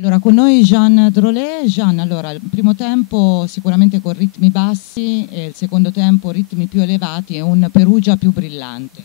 Allora, con noi Jean Drolet. Jean, allora, il primo tempo sicuramente con ritmi bassi e il secondo tempo ritmi più elevati e un Perugia più brillante.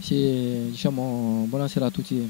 Sì, diciamo, buonasera a tutti.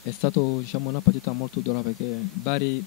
È stata diciamo, una partita molto dura perché Bari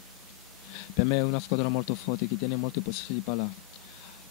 per me è una squadra molto forte che tiene molto possesso di palla.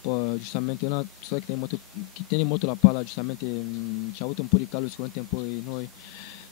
Poi giustamente una squadra che tiene molto, che tiene molto la palla, giustamente mh, ci ha avuto un po' di callo sicuramente un po' e noi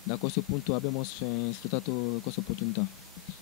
da questo punto abbiamo sfruttato questa opportunità.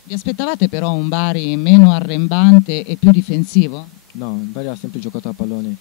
Vi aspettavate però un Bari meno arrembante e più difensivo? No, il Bari ha sempre giocato a pallone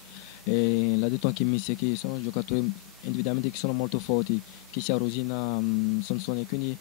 e l'ha detto anche Missi che sono giocatori individualmente che sono molto forti, che sia Rosina, um, Sansone, quindi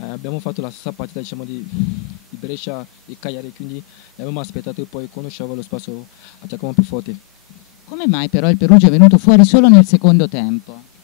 eh, abbiamo fatto la stessa partita diciamo, di, di, Brescia e Cagliari, quindi abbiamo aspettato e poi c'era lo spazio attaccavamo più forte. Come mai però il Perugia è venuto fuori solo nel secondo tempo?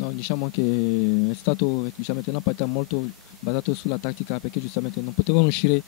No, diciamo che è stata diciamo, una partita molto basato sulla tattica perché giustamente non potevano uscire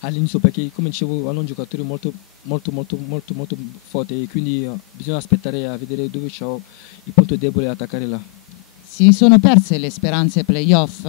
all'inizio perché come dicevo hanno giocatori molto molto molto molto molto forti e quindi uh, bisogna aspettare a vedere dove c'è il punto debole e attaccare là. Si sono perse le speranze playoff?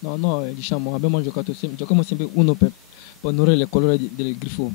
No, no, eh, diciamo abbiamo giocato sempre, giochiamo sempre uno per, per onorare le colore del grifo.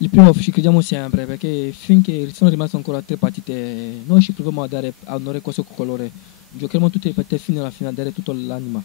Il playoff ci crediamo sempre perché finché sono rimaste ancora tre partite noi ci proviamo a dare a onorare questo colore. Giocheremo tutte le partite fino alla fine a dare tutto l'anima.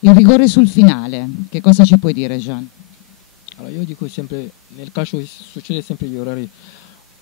Il rigore sul finale, che cosa ci puoi dire Gian? Allora io dico sempre, nel calcio succede sempre gli orari,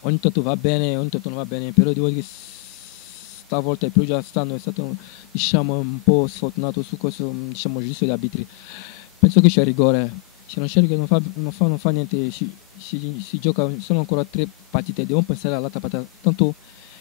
ogni tanto va bene, ogni tanto non va bene, però devo dire che stavolta il Perugia stanno è stato diciamo, un po' sfortunato su questo diciamo, giudizio degli arbitri. Penso che c'è rigore, se non c'è rigore non fa, non fa, non fa niente, si, si, si, gioca, sono ancora tre partite, dobbiamo pensare all'altra partita, tanto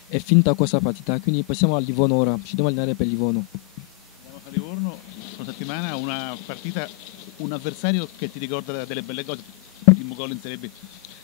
è finita questa partita, quindi passiamo a Livorno ora, ci dobbiamo allenare per Livorno. Andiamo a Livorno, una settimana, una partita, un avversario che ti ricorda delle belle cose, il primo gol in Serie B.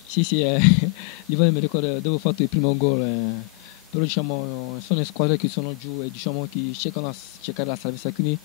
Sì, sì, eh, Livorno mi ricorda dove ho fatto il primo gol, eh, però diciamo sono squadre che sono giù e diciamo che cercano a cercare la salvezza, quindi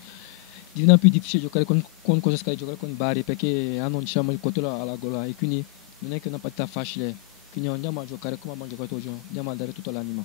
diventa più difficile giocare con, con cosa scale, giocare con Bari perché hanno diciamo, il controllo alla gola e quindi non è che è una partita facile, quindi andiamo a giocare come abbiamo giocato oggi, andiamo a dare tutto l'anima.